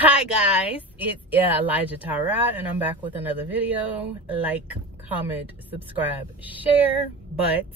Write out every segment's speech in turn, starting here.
Hi guys, it's Alijaha Tara and I'm back with another video. Like, comment, subscribe, share. But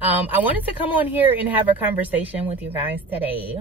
um, I wanted to come on here and have a conversation with you guys today.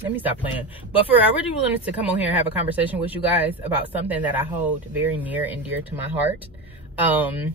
Let me stop playing. But for I really wanted to come on here and have a conversation with you guys about something that I hold very near and dear to my heart. Um,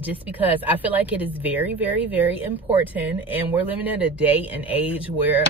just because I feel like it is very, very, very important. And we're living in a day and age where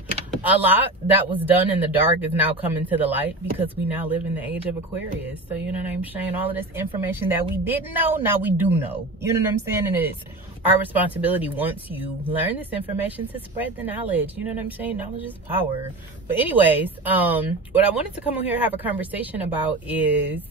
a lot that was done in the dark is now coming to the light because we now live in the age of Aquarius. So, you know what I'm saying? All of this information that we didn't know, now we do know. You know what I'm saying? And it's our responsibility once you learn this information to spread the knowledge. You know what I'm saying? Knowledge is power. But anyways, um, what I wanted to come on here and have a conversation about is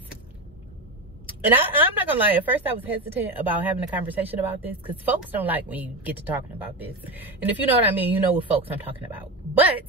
and I, am not gonna lie, at first I was hesitant about having a conversation about this because folks don't like when you get to talking about this. And if you know what I mean, you know what folks I'm talking about. But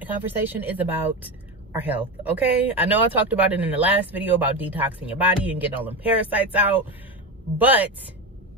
the conversation is about our health, okay? I know I talked about it in the last video about detoxing your body and getting all them parasites out. But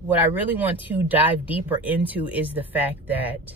what I really want to dive deeper into is the fact that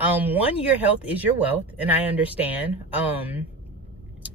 um one, your health is your wealth, and I understand. Um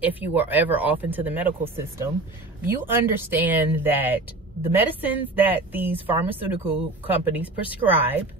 if you were ever off into the medical system, you understand that the medicines that these pharmaceutical companies prescribe,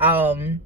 um,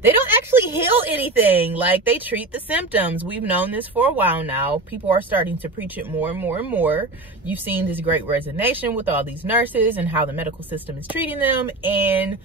they don't actually heal anything. Like they treat the symptoms. We've known this for a while now. People are starting to preach it more and more and more. You've seen this great resignation with all these nurses and how the medical system is treating them. And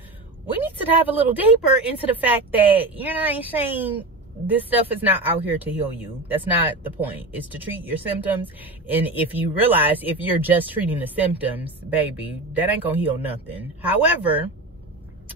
we need to dive a little deeper into the fact that you're not saying this stuff is not out here to heal you. That's not the point. It's to treat your symptoms. And if you realize if you're just treating the symptoms, baby, that ain't gonna heal nothing. However,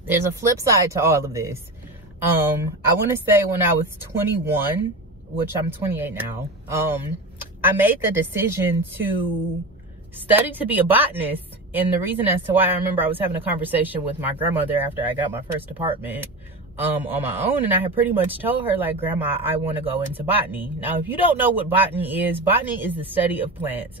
there's a flip side to all of this. Um, I want to say when I was 21, which I'm 28 now, um, I made the decision to study to be a botanist. And the reason as to why I remember I was having a conversation with my grandmother after I got my first apartment um on my own and i had pretty much told her like grandma i want to go into botany. Now if you don't know what botany is botany is the study of plants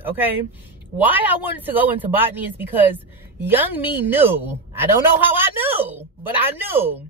okay? Why i wanted to go into botany is because young me knew. I don't know how i knew but i knew.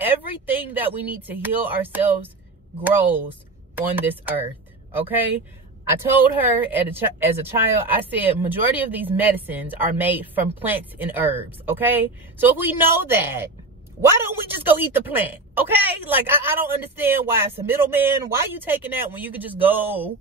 Everything that we need to heal ourselves grows on this earth okay? I told her a as a child, I said majority of these medicines are made from plants and herbs, okay? So if we know that, why don't we just go eat the plant? Okay? Like, I, I don't understand why it's a middleman. Why are you taking that when you could just go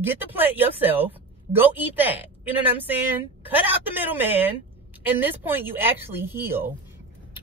get the plant yourself, go eat that? You know what I'm saying? Cut out the middleman. And this point, you actually heal.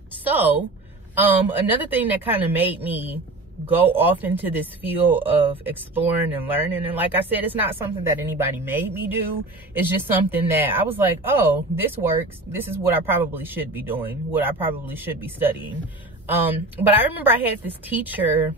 So, um, another thing that kind of made me go off into this field of exploring and learning. And like I said, it's not something that anybody made me do. It's just something that I was like, oh, this works. This is what I probably should be doing, what I probably should be studying. Um, but I remember I had this teacher.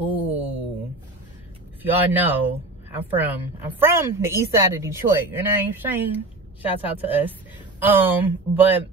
Ooh, if y'all know, I'm from I'm from the east side of Detroit. You know what I'm saying? Shouts out to us. Um, but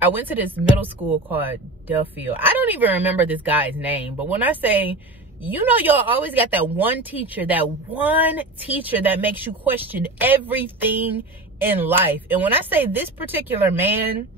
I went to this middle school called Delfield. I don't even remember this guy's name, but when I say, you know, y'all always got that one teacher, that one teacher that makes you question everything in life. And when I say this particular man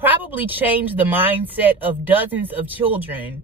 probably changed the mindset of dozens of children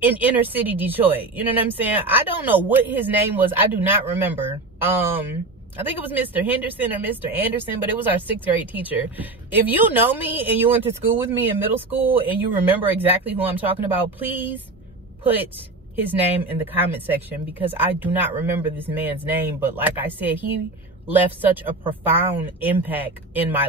in inner city Detroit. You know what I'm saying? I don't know what his name was. I do not remember. Um, I think it was Mr. Henderson or Mr. Anderson, but it was our sixth grade teacher. If you know me and you went to school with me in middle school and you remember exactly who I'm talking about, please put his name in the comment section because I do not remember this man's name. But like I said, he left such a profound impact in my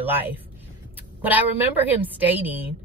life. But I remember him stating,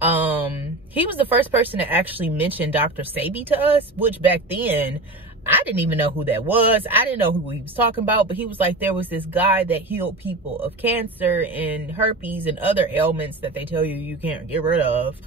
um, he was the first person to actually mention Dr. Sebi to us, which back then I didn't even know who that was. I didn't know who he was talking about, but he was like, there was this guy that healed people of cancer and herpes and other ailments that they tell you you can't get rid of.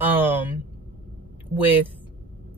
Um, with,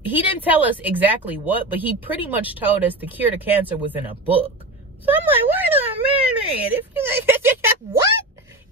he didn't tell us exactly what, but he pretty much told us the cure to cancer was in a book. So I'm like, wait a minute. If you, what?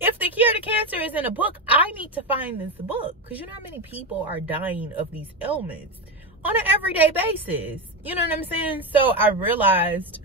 If the cure to cancer is in a book, I need to find this book. Because you know how many people are dying of these ailments on an everyday basis. You know what I'm saying? So I realized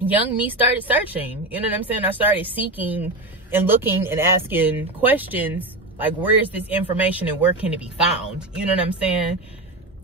young me started searching. You know what I'm saying? I started seeking and looking and asking questions like where is this information and where can it be found? You know what I'm saying?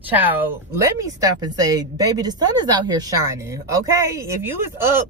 child, let me stop and say, baby, the sun is out here shining, okay? If you was up,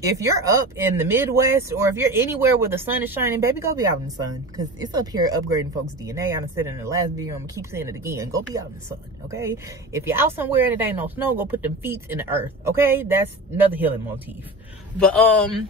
if you're up in the Midwest or if you're anywhere where the sun is shining, baby, go be out in the sun. Because it's up here upgrading folks' DNA. I said in the last video, I'm going to keep saying it again. Go be out in the sun, okay? If you're out somewhere and it ain't no snow, go put them feet in the earth, okay? That's another healing motif. But, um,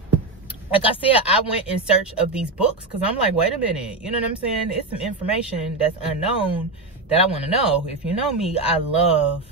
like I said, I went in search of these books because I'm like, wait a minute. You know what I'm saying? It's some information that's unknown that I want to know. If you know me, I love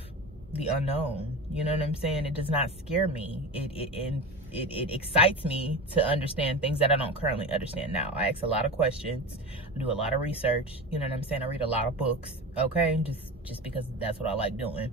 the unknown. You know what I'm saying? It does not scare me. It it it, it, it excites me to understand things that I don't currently understand now. I ask a lot of questions, I do a lot of research. You know what I'm saying? I read a lot of books. Okay, just just because that's what I like doing.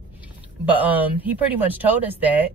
But um, he pretty much told us that,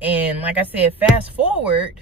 and like I said, fast forward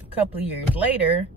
a couple of years later,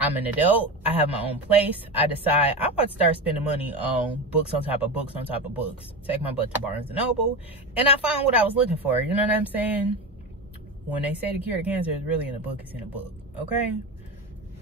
I'm an adult. I have my own place. I decide I'm about to start spending money on books on top of books on top of books. Take my butt to Barnes & Noble. And I found what I was looking for. You know what I'm saying? When they say the cure to cancer is really in a book, it's in a book. Okay?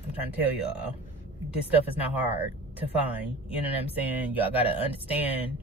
I'm trying to tell y'all. This stuff is not hard to find. You know what I'm saying? Y'all got to understand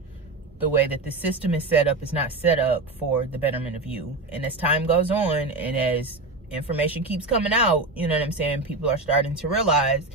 the way that the system is set up is not set up for the betterment of you. And as time goes on and as information keeps coming out, you know what I'm saying? People are starting to realize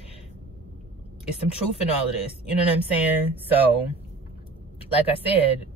it's some truth in all of this. You know what I'm saying? So, like I said,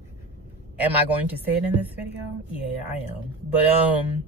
am I going to say it in this video? Yeah, I am. But, um,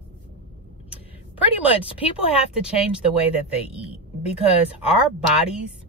pretty much people have to change the way that they eat because our bodies,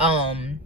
um,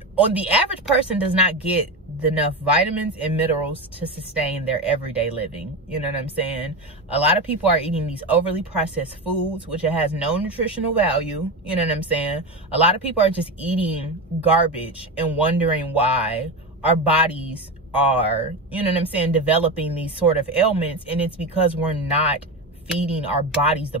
on the average person does not get enough vitamins and minerals to sustain their everyday living. You know what I'm saying? A lot of people are eating these overly processed foods, which it has no nutritional value. You know what I'm saying? A lot of people are just eating garbage and wondering why our bodies are, you know what I'm saying, developing these sort of ailments. And it's because we're not feeding our bodies the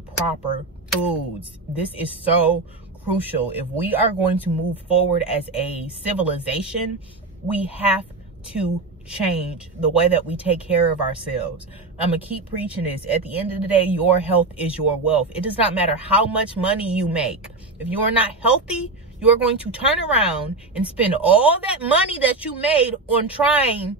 proper foods. This is so crucial. If we are going to move forward as a civilization, we have to change the way that we take care of ourselves. I'm going to keep preaching this. At the end of the day, your health is your wealth. It does not matter how much money you make. If you are not healthy, you are going to turn around and spend all that money that you made on trying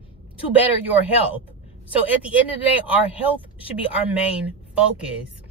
to better your health. So at the end of the day, our health should be our main focus.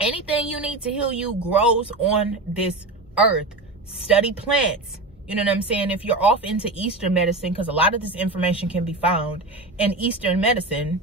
Anything you need to heal you grows on this earth. Study plants, you know what I'm saying? If you're off into Eastern medicine, because a lot of this information can be found in Eastern medicine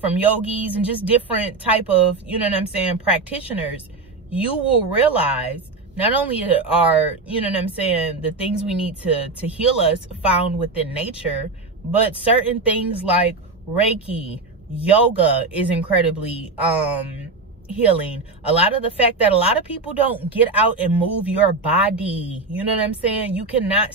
from yogis and just different type of, you know what I'm saying, practitioners, you will realize not only are, you know what I'm saying, the things we need to, to heal us found within nature, but certain things like Reiki, yoga is incredibly um healing. A lot of the fact that a lot of people don't get out and move your body. You know what I'm saying? You cannot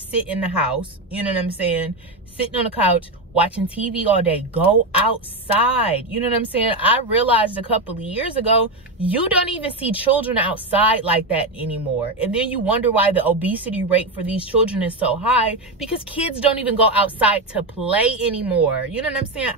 sit in the house. You know what I'm saying? Sitting on the couch, watching TV all day. Go outside. You know what I'm saying? I realized a couple of years ago, you don't even see children outside like that anymore. And then you wonder why the obesity rate for these children is so high because kids don't even go outside to play anymore. You know what I'm saying?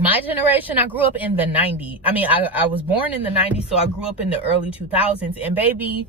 My generation i grew up in the 90s i mean I, I was born in the 90s so i grew up in the early 2000s and baby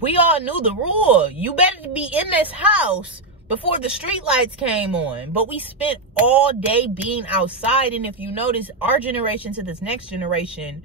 we all knew the rule. You better be in this house before the street lights came on. But we spent all day being outside. And if you notice our generation to this next generation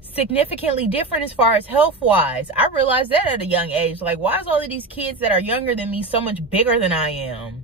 significantly different as far as health wise i realized that at a young age. Like why is all of these kids that are younger than me so much bigger than i am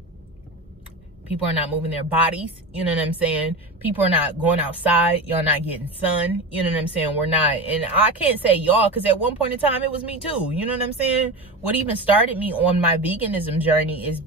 People are not moving their bodies. You know what I'm saying? People are not going outside. Y'all not getting sun. You know what I'm saying? We're not. And I can't say y'all because at one point in time, it was me too. You know what I'm saying? What even started me on my veganism journey is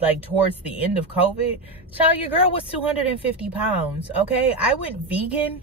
like towards the end of COVID. Child, your girl was 250 pounds. Okay. I went vegan.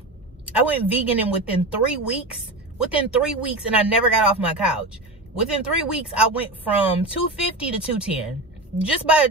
I went vegan and within three weeks, within three weeks, and I never got off my couch. Within three weeks, I went from 250 to 210 just by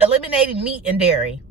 eliminating meat and dairy.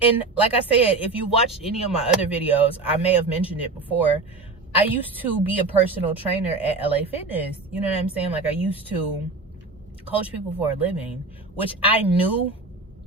And like I said, if you watched any of my other videos, I may have mentioned it before. I used to be a personal trainer at LA Fitness. You know what I'm saying? Like I used to coach people for a living, which I knew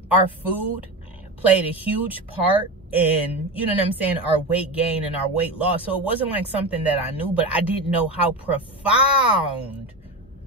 our food played a huge part in, you know what I'm saying, our weight gain and our weight loss. So it wasn't like something that I knew, but I didn't know how profound,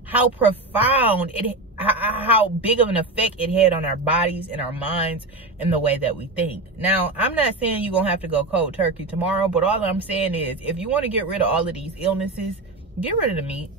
how profound it how big of an effect it had on our bodies and our minds and the way that we think. Now, I'm not saying you're going to have to go cold turkey tomorrow, but all I'm saying is if you want to get rid of all of these illnesses, get rid of the meat,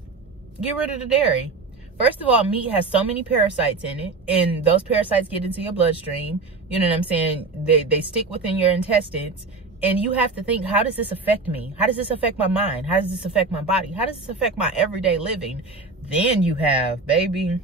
get rid of the dairy. First of all, meat has so many parasites in it, and those parasites get into your bloodstream. You know what I'm saying? They, they stick within your intestines, and you have to think, how does this affect me? How does this affect my mind? How does this affect my body? How does this affect my everyday living? Then you have, baby,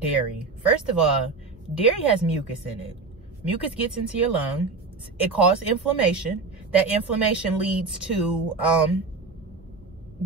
dairy. First of all, dairy has mucus in it. Mucus gets into your lung. It causes inflammation. That inflammation leads to um,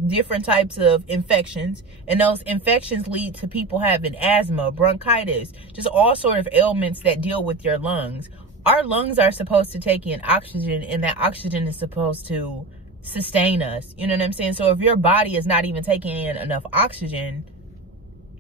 different types of infections. And those infections lead to people having asthma, bronchitis, just all sort of ailments that deal with your lungs. Our lungs are supposed to take in oxygen and that oxygen is supposed to sustain us. You know what I'm saying? So if your body is not even taking in enough oxygen,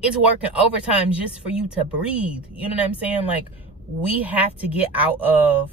it's working overtime just for you to breathe. You know what I'm saying? Like we have to get out of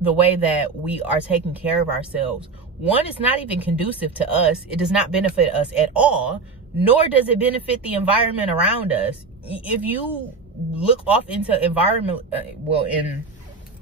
the way that we are taking care of ourselves. One is not even conducive to us. It does not benefit us at all, nor does it benefit the environment around us. If you look off into environment, uh, well, in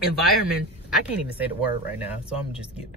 environment, I can't even say the word right now, so I'm just getting,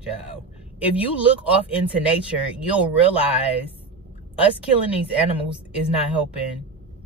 Joe. If you look off into nature, you'll realize us killing these animals is not helping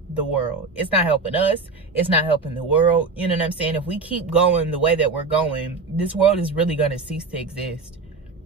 the world. It's not helping us. It's not helping the world. You know what I'm saying? If we keep going the way that we're going, this world is really going to cease to exist.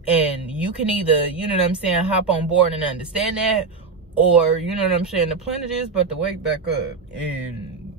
And you can either, you know what I'm saying, hop on board and understand that, or, you know what I'm saying, the planet is but to wake back up. And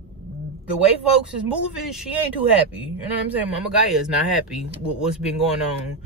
the way folks is moving, she ain't too happy. You know what I'm saying? Mama Gaia is not happy with what's been going on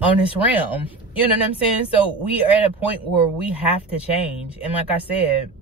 on this realm. You know what I'm saying? So we are at a point where we have to change. And like I said,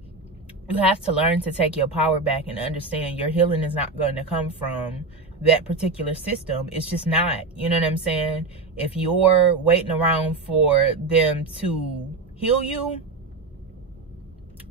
you have to learn to take your power back and understand your healing is not going to come from that particular system. It's just not. You know what I'm saying? If you're waiting around for them to heal you,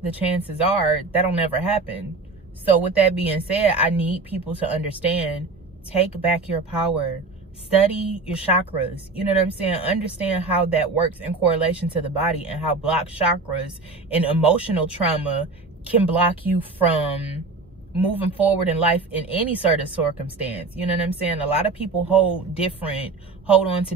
the chances are that'll never happen. So with that being said, I need people to understand, take back your power study your chakras. You know what i'm saying? Understand how that works in correlation to the body and how blocked chakras and emotional trauma can block you from moving forward in life in any sort of circumstance. You know what i'm saying? A lot of people hold different hold on to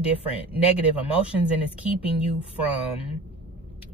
different negative emotions and it's keeping you from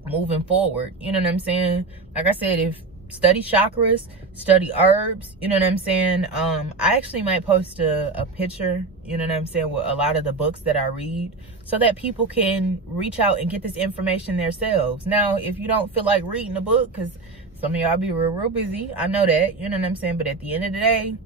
moving forward. You know what i'm saying? Like i said if study chakras study herbs you know what i'm saying? Um i actually might post a, a picture you know what i'm saying with a lot of the books that i read so that people can reach out and get this information themselves. Now if you don't feel like reading a book because some of y'all be real real busy i know that you know what i'm saying? But at the end of the day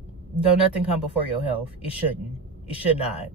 don't nothing come before your health it shouldn't. It should not.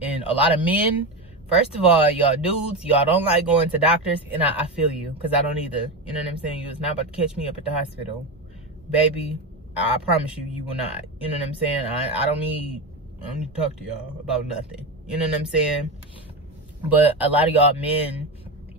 And a lot of men First of all, y'all dudes, y'all don't like going to doctors, and I, I feel you, because I don't either. You know what I'm saying? You was not about to catch me up at the hospital. Baby, I promise you, you will not. You know what I'm saying? I, I don't need, I don't need to talk to y'all about nothing. You know what I'm saying? But a lot of y'all men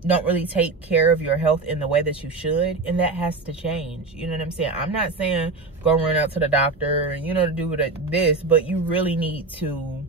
don't really take care of your health in the way that you should, and that has to change. You know what I'm saying? I'm not saying go run out to the doctor and, you know, do this, but you really need to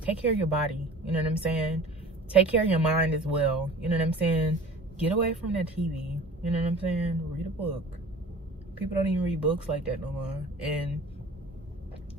take care of your body. You know what I'm saying? Take care of your mind as well. You know what I'm saying? Get away from that TV. You know what I'm saying? Read a book. People don't even read books like that no more. And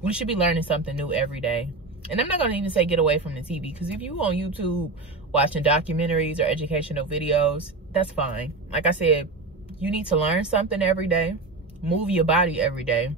we should be learning something new every day. And I'm not going to even say get away from the TV because if you on YouTube watching documentaries or educational videos, that's fine. Like I said, you need to learn something every day, move your body every day,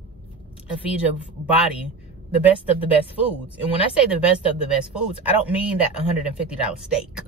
and feed your body the best of the best foods. And when I say the best of the best foods, I don't mean that $150 steak.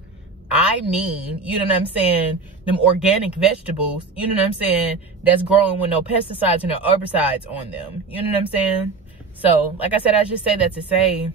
I mean, you know what I'm saying, them organic vegetables, you know what I'm saying, that's growing with no pesticides and no herbicides on them. You know what I'm saying? So, like I said, I just say that to say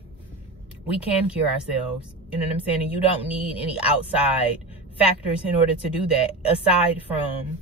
we can cure ourselves. You know what I'm saying? And you don't need any outside factors in order to do that, aside from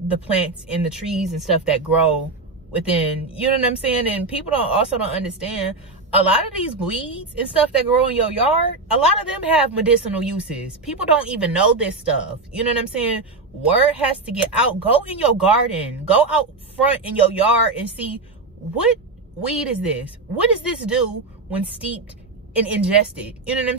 the plants and the trees and stuff that grow within, you know what I'm saying? And people don't also don't understand a lot of these weeds and stuff that grow in your yard, a lot of them have medicinal uses. People don't even know this stuff. You know what I'm saying? Word has to get out. Go in your garden. Go out front in your yard and see what weed is this? What does this do when steeped and ingested? You know what I'm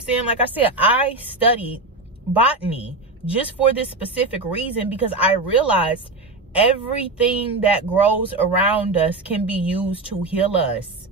saying? Like I said, I studied botany just for this specific reason because I realized everything that grows around us can be used to heal us.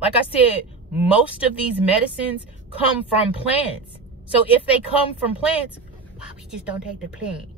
Like I said, most of these medicines come from plants. So if they come from plants, why we just don't take the plant?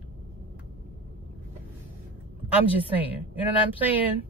I'm just saying. You know what I'm saying?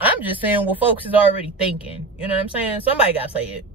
I'm just saying what folks is already thinking. You know what I'm saying? Somebody got to say it.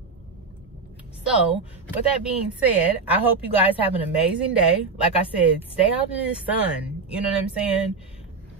So, with that being said, I hope you guys have an amazing day. Like I said, stay out in the sun. You know what I'm saying?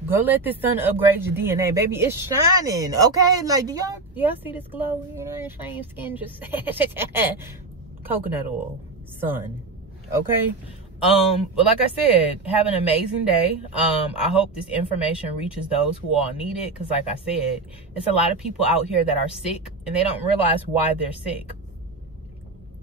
Go let the sun upgrade your DNA, baby. It's shining, okay? Like, do y'all y'all see this glow? You know, it's shining skin just coconut oil, sun, okay? Um, but like I said, have an amazing day. Um, I hope this information reaches those who all need it. Cause like I said, it's a lot of people out here that are sick and they don't realize why they're sick.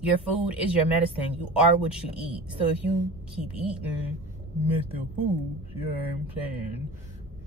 Your food is your medicine. You are what you eat. So if you keep eating messed up food, you know what I'm saying?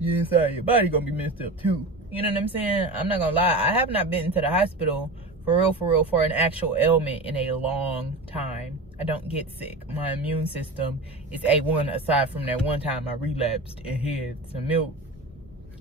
Your inside your body gonna be messed up too. You know what I'm saying? I'm not gonna lie. I have not been to the hospital for real, for real, for an actual ailment in a long time. I don't get sick. My immune system is A1 aside from that one time I relapsed and had some milk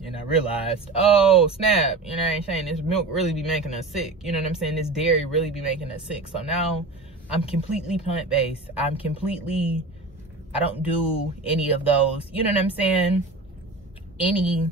and I realized, oh snap, you know what I'm saying? This milk really be making us sick. You know what I'm saying? This dairy really be making us sick. So now I'm completely plant-based. I'm completely, I don't do any of those, you know what I'm saying? Any,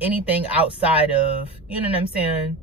anything outside of, you know what I'm saying?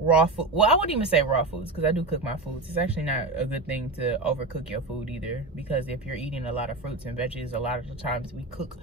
raw food well i wouldn't even say raw foods because i do cook my foods it's actually not a good thing to overcook your food either because if you're eating a lot of fruits and veggies a lot of the times we cook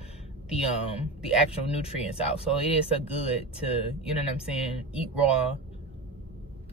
the um the actual nutrients out so it is a good to you know what i'm saying eat raw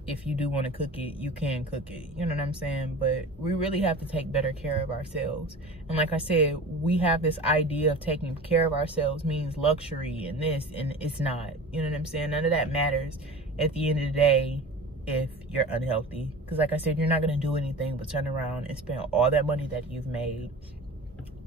if you do want to cook it you can cook it you know what i'm saying but we really have to take better care of ourselves and like i said we have this idea of taking care of ourselves means luxury and this and it's not you know what i'm saying none of that matters at the end of the day if you're unhealthy. Because like I said, you're not going to do anything but turn around and spend all that money that you've made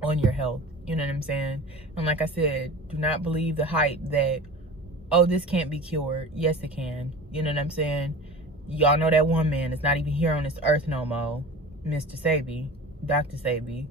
on your health. You know what I'm saying? And like I said, do not believe the hype that, oh, this can't be cured. Yes, it can. You know what I'm saying? Y'all know that one man is not even here on this earth no more, Mr. Sebi, Dr. Sebi,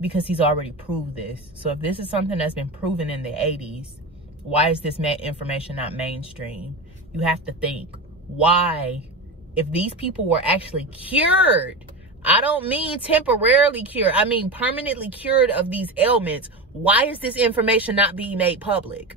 because he's already proved this. So if this is something that's been proven in the 80s, why is this information not mainstream? you have to think why if these people were actually cured i don't mean temporarily cured i mean permanently cured of these ailments why is this information not being made public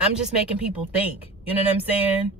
i'm just making people think you know what i'm saying?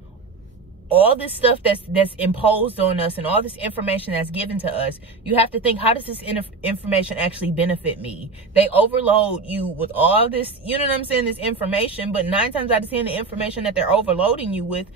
All this stuff that's that's imposed on us and all this information that's given to us you have to think how does this information actually benefit me? They overload you with all this you know what i'm saying this information but nine times out of ten the information that they're overloading you with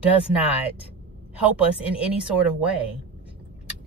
does not help us in any sort of way.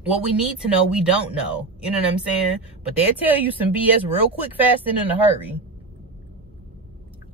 What we need to know we don't know. You know what i'm saying? But they'll tell you some bs real quick fast and in a hurry.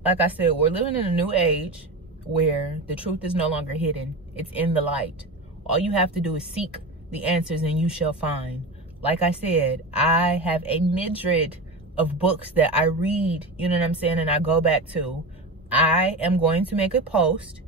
Like i said we're living in a new age where the truth is no longer hidden. It's in the light. All you have to do is seek the answers and you shall find. Like I said, I have a myriad of books that I read, you know what I'm saying, and I go back to. I am going to make a post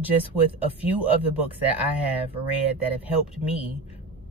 just with a few of the books that I have read that have helped me.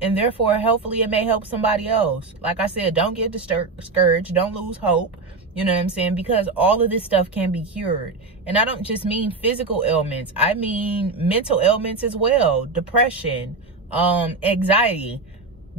And therefore, hopefully it may help somebody else. Like I said, don't get discouraged. Don't lose hope. You know what I'm saying? Because all of this stuff can be cured. And I don't just mean physical ailments. I mean mental ailments as well. Depression, um, anxiety.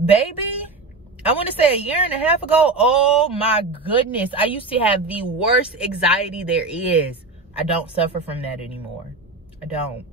Baby, I want to say a year and a half ago, oh my goodness. I used to have the worst anxiety there is. I don't suffer from that anymore. I don't.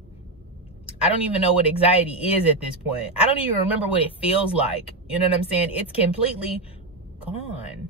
I don't even know what anxiety is at this point. I don't even remember what it feels like. You know what I'm saying? It's completely gone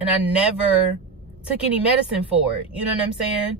and I never took any medicine for it. You know what I'm saying?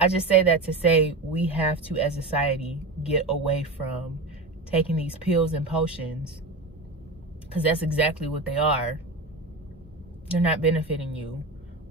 I just say that to say we have to, as a society, get away from taking these pills and potions because that's exactly what they are. They're not benefiting you.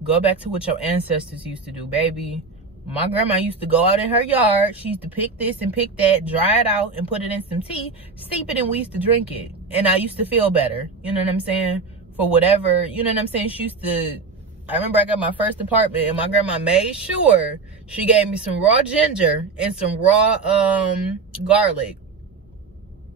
Go back to what your ancestors used to do, baby. My grandma used to go out in her yard. She used to pick this and pick that, dry it out, and put it in some tea, steep it, and we used to drink it. And I used to feel better. You know what I'm saying? For whatever, you know what I'm saying? She used to, I remember I got my first apartment and my grandma made sure she gave me some raw ginger and some raw um garlic.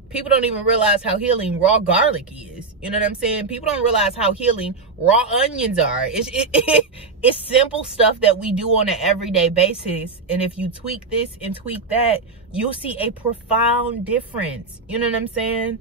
people don't even realize how healing raw garlic is. You know what I'm saying? People don't realize how healing raw onions are. It's it, it, it's simple stuff that we do on an everyday basis. And if you tweak this and tweak that, you'll see a profound difference. You know what I'm saying?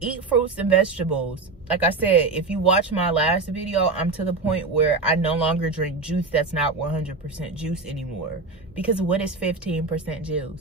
Eat fruits and vegetables. Like I said, if you watch my last video, I'm to the point where I no longer drink juice that's not 100% juice anymore. Because what is 15% juice?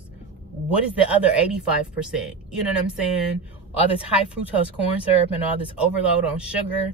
what is the other 85%? You know what I'm saying? All this high fructose corn syrup and all this overload on sugar.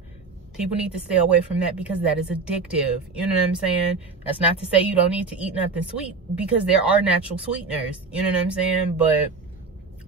People need to stay away from that because that is addictive. You know what I'm saying? That's not to say you don't need to eat nothing sweet because there are natural sweeteners. You know what I'm saying? But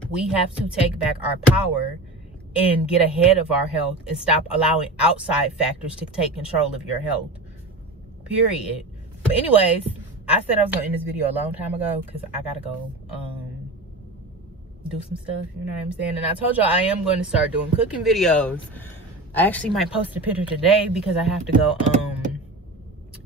we have to take back our power and get ahead of our health and stop allowing outside factors to take control of your health. Period. But anyways, I said I was gonna end this video a long time ago because I gotta go um do some stuff, you know what I'm saying? And I told y'all I am going to start doing cooking videos. I actually might post a picture today because I have to go um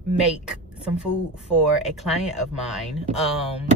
make some food for a client of mine. Um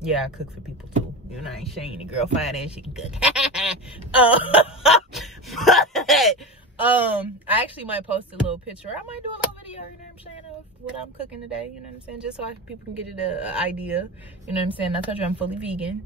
yeah, I cook for people too. You know, I ain't shame the girl fine and she can cook. um, but um, I actually might post a little picture. I might do a little video, you know what I'm saying, of what I'm cooking today, you know what I'm saying? Just so people can get an idea, you know what I'm saying? I told you I'm fully vegan.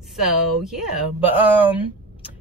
So, yeah. But, um,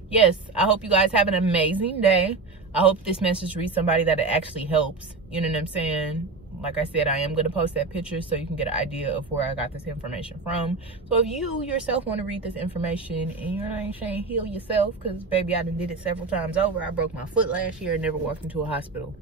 yes, I hope you guys have an amazing day. I hope this message reads somebody that it actually helps, you know what I'm saying? Like I said, I am going to post that picture so you can get an idea of where I got this information from. So if you yourself want to read this information and you're not saying heal yourself, because baby, I done did it several times over. I broke my foot last year and never walked into a hospital.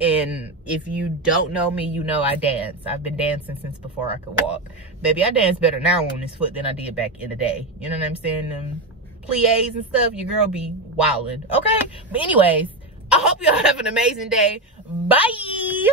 And if you don't know me, you know I dance. I've been dancing since before I could walk. Baby, I dance better now on this foot than I did back in the day. You know what I'm saying? Them plies and stuff, your girl be wilding. Okay? But anyways, I hope y'all have an amazing day. Bye!